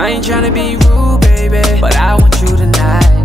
I ain't tryna be rude, baby, but I want you tonight.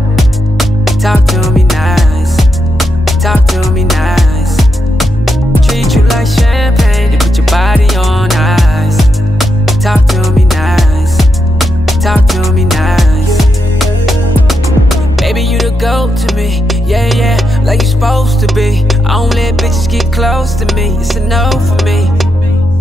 Close to me, it's a no for me.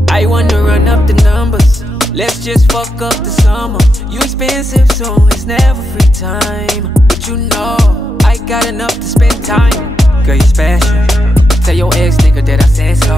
I wanna run up the numbers. Let's just fuck up the summer. You expensive, so it's never free time. But you know, I got enough to spend time. Girl, you special. Tell your ex nigga that I said so.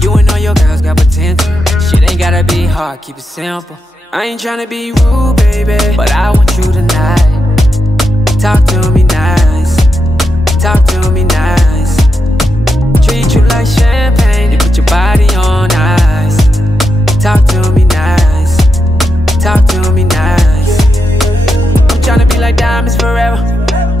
You and all your girls got potential. Shit ain't gotta be hard, keep it simple. I ain't tryna be rude, baby, but I want you tonight.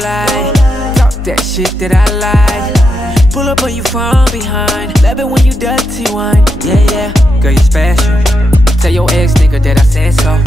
Lie. Talk that shit that I like. Pull up on you from behind. Love it when you dirty wine. Yeah, yeah. Girl, you special. Tell your ex nigga that I said so.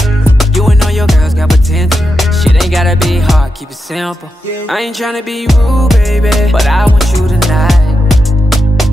You and all your girls got potential. Shit ain't gotta be hard, keep it simple. I ain't tryna be rude, baby, but I want you tonight.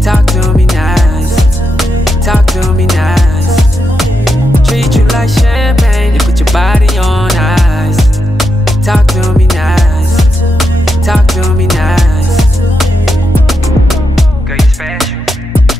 Talk to me nice,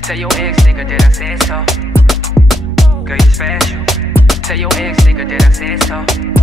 Tell your ex nigga that I said so. Girl, you special. Tell your ex nigga that I said so.